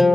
Hi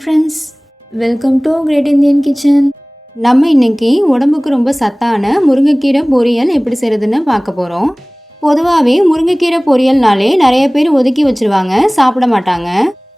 friends welcome to great Indian kitchen நம்ம இன்னைக்கு உடம்புக்கு ரொம்ப சத்தான முருங்கைக்கீரை பொரியல் எப்படி செய்கிறதுன்னு பார்க்க போகிறோம் பொதுவாகவே முருங்கைக்கீரை பொரியல்னாலே நிறைய பேர் ஒதுக்கி வச்சிருவாங்க சாப்பிட மாட்டாங்க.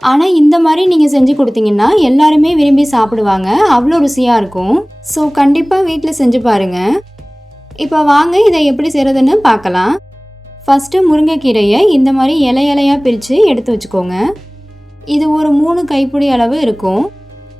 ஆனால் இந்த மாதிரி நீங்கள் செஞ்சு கொடுத்தீங்கன்னா எல்லாருமே விரும்பி சாப்பிடுவாங்க. அவ்வளோ ருசியாக இருக்கும். ஸோ கண்டிப்பாக வீட்டில் செஞ்சு பாருங்கள் இப்போ வாங்க இதை எப்படி செய்கிறதுன்னு பார்க்கலாம். ஃபஸ்ட்டு முருங்கைக்கீரையை இந்த மாதிரி இலை இலையாக பிரித்து எடுத்து வச்சுக்கோங்க. இது ஒரு மூணு கைப்பிடி அளவு இருக்கும்.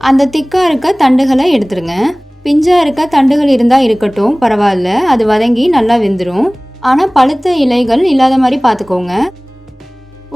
அந்த திக்காக இருக்க தண்டுகளை எடுத்துருங்க. பிஞ்சாக இருக்க தண்டுகள் இருந்தால் இருக்கட்டும் பரவாயில்ல. அது வதங்கி நல்லா வெந்துடும் ஆனால் பழுத்த இலைகள் இல்லாத மாதிரி பார்த்துக்கோங்க.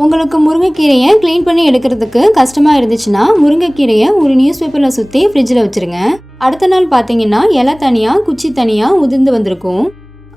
உங்களுக்கு முருங்கைக்கீரையை க்ளீன் பண்ணி எடுக்கிறதுக்கு கஷ்டமாக இருந்துச்சுன்னா முருங்கைக்கீரையை ஒரு நியூஸ் பேப்பரில் சுற்றி ஃப்ரிட்ஜில் வச்சுருங்க. அடுத்த நாள் பார்த்தீங்கன்னா இலை தனியாக குச்சி தனியாக உதிர்ந்து வந்திருக்கும்.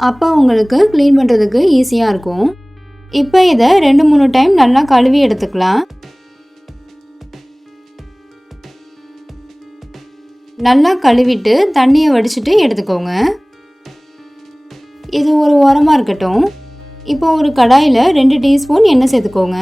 அப்போ உங்களுக்கு க்ளீன் பண்ணுறதுக்கு ஈஸியாக இருக்கும். இப்போ இதை ரெண்டு மூணு டைம் நல்லா கழுவி எடுத்துக்கலாம். நல்லா கழுவிட்டு தண்ணியை வடிச்சிட்டு எடுத்துக்கோங்க. இது ஒரு உரமாக இருக்கட்டும். இப்போ ஒரு கடாயில் ரெண்டு டீஸ்பூன் எண்ணெய் சேர்த்துக்கோங்க.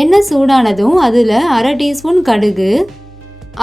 எண்ணெய் சூடானதும் அதில் அரை டீஸ்பூன் கடுகு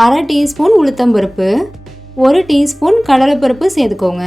அரை டீஸ்பூன் உளுத்தம்பருப்பு ஒரு டீஸ்பூன் கடலைப்பருப்பு சேர்த்துக்கோங்க.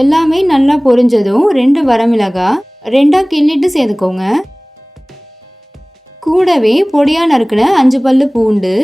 எல்லாமே நல்லா பொரிஞ்சதும் ரெண்டு வரமிளகாய் ரெண்டாக கிள்ளிட்டு சேர்த்துக்கோங்க. கூடவே பொடியாக நறுக்கின அஞ்சு பல்லு பூண்டு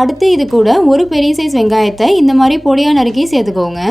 அடுத்து இது கூட ஒரு பெரிய சைஸ் வெங்காயத்தை இந்த மாதிரி பொடியாக நறுக்கி சேர்த்துக்கோங்க.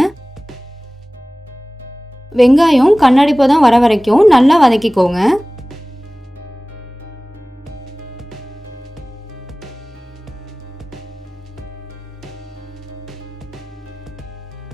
வெங்காயம் கண்ணாடி பதம் வர வரைக்கும் நல்லா வதக்கிக்கோங்க.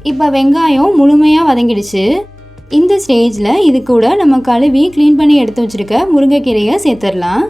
இப்போ வெங்காயம் முழுமையாக வதங்கிடுச்சு. இந்த ஸ்டேஜில் இது கூட நம்ம கழுவி க்ளீன் பண்ணி எடுத்து வச்சுருக்க முருங்கைக்கீரையை சேர்த்துடலாம்.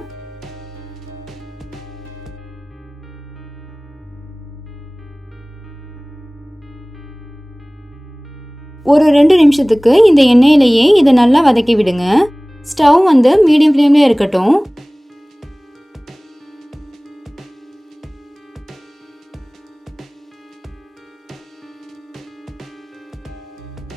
ஒரு ரெண்டு நிமிஷத்துக்கு இந்த எண்ணெயிலேயே இதை நல்லா வதக்கி விடுங்க. ஸ்டவ் வந்து மீடியம் ஃப்ளேம்லேயே இருக்கட்டும்.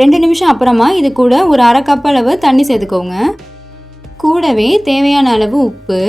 ரெண்டு நிமிஷம் அப்புறமா இது கூட ஒரு அரை கப் அளவு தண்ணி சேர்த்துக்கோங்க. கூடவே தேவையான அளவு உப்பு.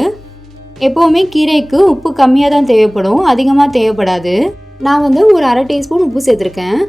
எப்போவுமே கீரைக்கு உப்பு கம்மியாக தான் தேவைப்படும் அதிகமாக தேவைப்படாது. நான் வந்து ஒரு அரை டீஸ்பூன் உப்பு சேர்த்துருக்கேன்.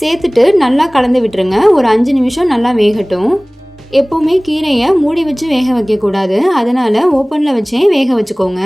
சேர்த்துட்டு நல்லா கலந்து விட்டுருங்க. ஒரு அஞ்சு நிமிஷம் நல்லா வேகட்டும். எப்போவுமே கீரையை மூடி வச்சு வேக வைக்கக்கூடாது. அதனால் ஓப்பனில் வச்சே வேக வச்சுக்கோங்க.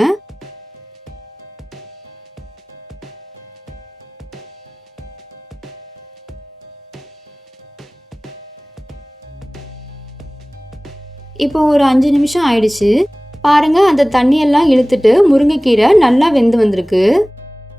இப்போ ஒரு அஞ்சு நிமிஷம் ஆயிடுச்சு. பாருங்க அந்த தண்ணியெல்லாம் இழுத்துட்டு முருங்கைக்கீரை நல்லா வெந்து வந்திருக்கு.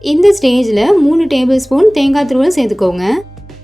இந்த ஸ்டேஜில் மூணு டேபிள் ஸ்பூன் தேங்காய் துருவல் சேர்த்துக்கோங்க.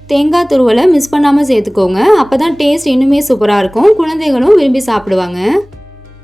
தேங்காய் துருவலை மிஸ் பண்ணாமல் சேர்த்துக்கோங்க. அப்போ தான் டேஸ்ட் இன்னுமே சூப்பராக இருக்கும். குழந்தைகளும் விரும்பி சாப்பிடுவாங்க.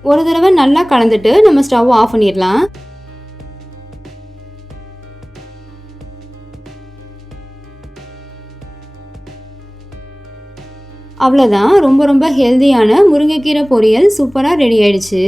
ஒரு தடவை நல்லா கலந்துட்டு நம்ம ஸ்டவ் ஆஃப் பண்ணிடலாம். அவ்வளோதான் ரொம்ப ரொம்ப ஹெல்தியான முருங்கைக்கீரை பொரியல் சூப்பராக ரெடி ஆயிடுச்சு.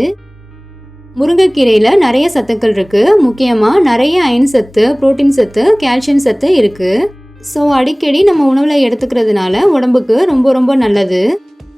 முருங்கைக்கீரையில் நிறைய சத்துக்கள் இருக்குது முக்கியமாக நிறைய அயன் சத்து புரோட்டீன் சத்து கால்சியம் சத்து இருக்குது ஸோ அடிக்கடி நம்ம உணவில் எடுத்துக்கிறதுனால உடம்புக்கு ரொம்ப ரொம்ப நல்லது.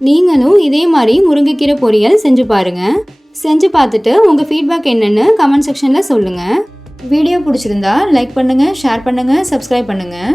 நீங்களும் இதே மாதிரி முருங்கைக்கீரை பொரியல் செஞ்சு பாருங்கள் செஞ்சு பார்த்துட்டு உங்கள் ஃபீட்பேக் என்னென்னு கமெண்ட் செக்ஷனில் சொல்லுங்கள் வீடியோ பிடிச்சிருந்தா லைக் பண்ணுங்கள் ஷேர் பண்ணுங்கள் சப்ஸ்கிரைப் பண்ணுங்கள்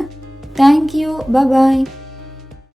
தேங்க்யூ பாய்